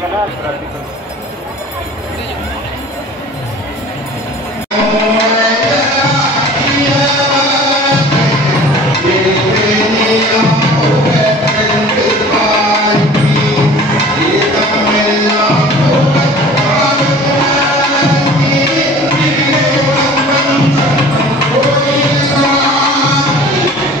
இருநூறு ரூபாய்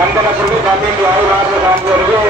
கந்தனப்புள்ளி பதினைந்து ஆயிரம் ஆறு சார்ந்தவருக்கு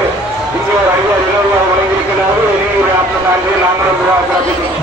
இங்கே ஒரு ஐயா இருநூறு ரூபாய் வழங்கியிருக்கிறார்கள். இணைய ஆற்ற சார்ந்து நாங்களும் ரூபாய்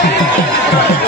oh